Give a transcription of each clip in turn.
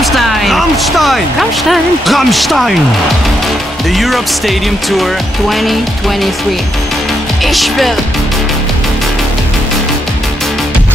Rammstein. Rammstein! Rammstein. Rammstein! The Europe Stadium Tour 2023. Ich will.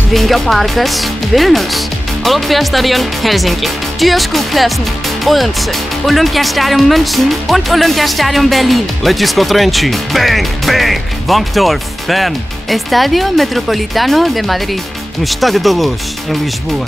Vingio Parkas, Vilnius. Olympiastadion Helsinki. Dyrskuepladsen, Odense. Olympiastadion München und Olympiastadion Berlin. Letisko Trenčín. Bang, bang! Wankdorf, Bern, Estadio Metropolitano de Madrid. No Estádio da Luz, em Lisboa.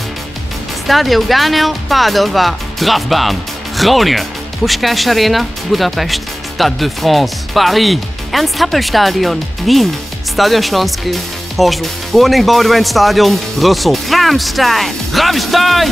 Stadio Euganeo, Padova. Drafbaan, Groningen. Puskás Arena, Budapest. Stade de France, Paris. Ernst-Happel-Stadion, Wien. Stadion Schlonski, Horschel. Koning Boudewijn Stadion, Brussel. Rammstein. Rammstein!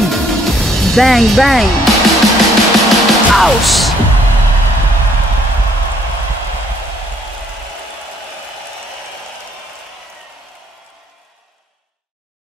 Bang, bang. Aus.